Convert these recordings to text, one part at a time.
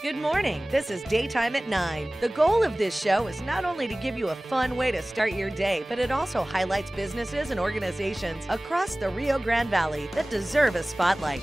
Good morning. This is Daytime at 9. The goal of this show is not only to give you a fun way to start your day, but it also highlights businesses and organizations across the Rio Grande Valley that deserve a spotlight.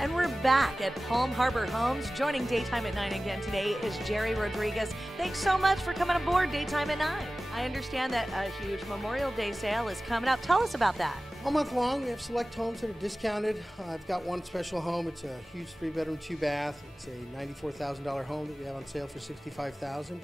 And we're back at Palm Harbor Homes. Joining Daytime at 9 again today is Jerry Rodriguez. Thanks so much for coming aboard Daytime at 9. I understand that a huge Memorial Day sale is coming up. Tell us about that. All month long, we have select homes that are discounted. I've got one special home. It's a huge three-bedroom, two-bath. It's a $94,000 home that we have on sale for $65,000.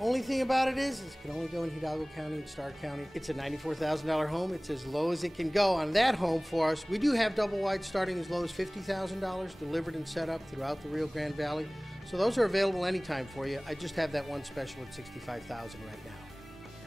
Only thing about it is, it can only go in Hidalgo County and Starr County. It's a $94,000 home. It's as low as it can go on that home for us. We do have double wide starting as low as $50,000 delivered and set up throughout the Rio Grande Valley. So those are available anytime for you. I just have that one special at 65,000 right now.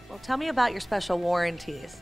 Well, tell me about your special warranties.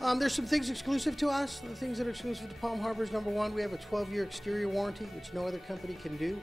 Um, there's some things exclusive to us. The things that are exclusive to Palm Harbor is number one, we have a 12-year exterior warranty, which no other company can do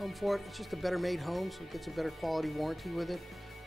um, for it. It's just a better made home, so it gets a better quality warranty with it.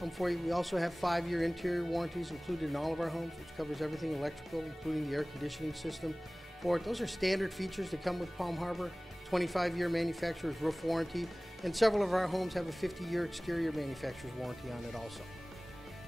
For you, we also have five-year interior warranties included in all of our homes, which covers everything electrical, including the air conditioning system for it. Those are standard features that come with Palm Harbor. 25-year manufacturer's roof warranty, and several of our homes have a 50-year exterior manufacturer's warranty on it also.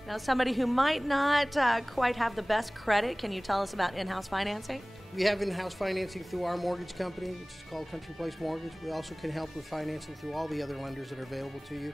Now, somebody who might not uh, quite have the best credit, can you tell us about in house financing? We have in house financing through our mortgage company, which is called Country Place Mortgage. We also can help with financing through all the other lenders that are available to you.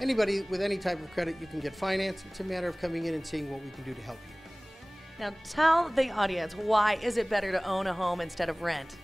Anybody with any type of credit, you can get financed. It's a matter of coming in and seeing what we can do to help you. Now, tell the audience why is it better to own a home instead of rent?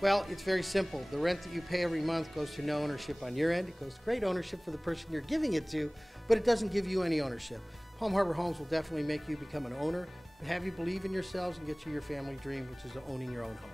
Well, it's very simple. The rent that you pay every month goes to no ownership on your end. It goes to great ownership for the person you're giving it to, but it doesn't give you any ownership. Palm Harbor Homes will definitely make you become an owner have you believe in yourselves and get you your family dream, which is owning your own home.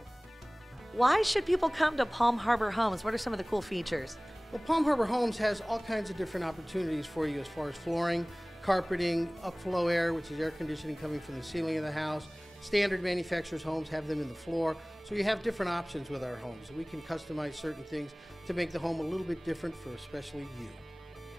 Why should people come to Palm Harbor Homes? What are some of the cool features? Well, Palm Harbor Homes has all kinds of different opportunities for you as far as flooring, carpeting, upflow air, which is air conditioning coming from the ceiling of the house. Standard manufacturers' homes have them in the floor. So you have different options with our homes. We can customize certain things to make the home a little bit different for especially you.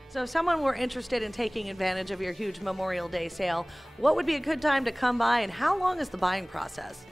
So, if someone were interested in taking advantage of your huge Memorial Day sale, what would be a good time to come by and how long is the buying process?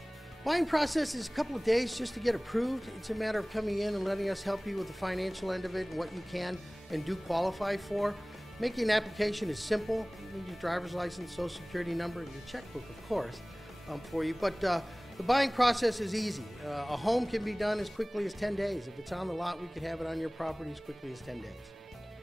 Buying process is a couple of days just to get approved. It's a matter of coming in and letting us help you with the financial end of it and what you can and do qualify for. Making an application is simple. You need your driver's license, social security number, and your checkbook, of course, um, for you. But uh, the buying process is easy. Uh, a home can be done as quickly as 10 days. If it's on the lot, we could have it on your property as quickly as 10 days.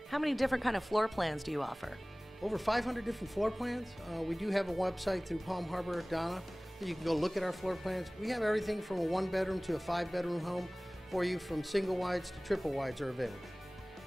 How many different kind of floor plans do you offer? Over 500 different floor plans. Uh, we do have a website through Palm Harbor Donna you can go look at our floor plans. We have everything from a one bedroom to a five bedroom home for you from single wides to triple wides are available.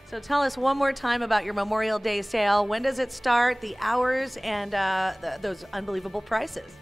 So tell us one more time about your Memorial Day sale. When does it start, the hours, and uh, the, those unbelievable prices?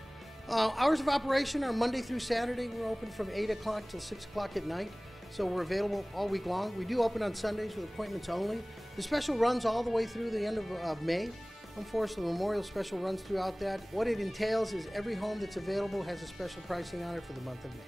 Uh, hours of operation are Monday through Saturday. We're open from 8 o'clock till 6 o'clock at night. So we're available all week long. We do open on Sundays with appointments only. The special runs all the way through the end of uh, May. Unfortunately, the Memorial Special runs throughout that. What it entails is every home that's available has a special pricing on it for the month of May.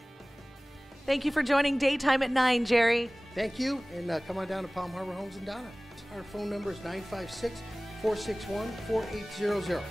Thank you for joining Daytime at 9, Jerry. Thank you, and uh, come on down to Palm Harbor Homes and Donna. Our phone number is 956 461 4800.